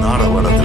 not a lot of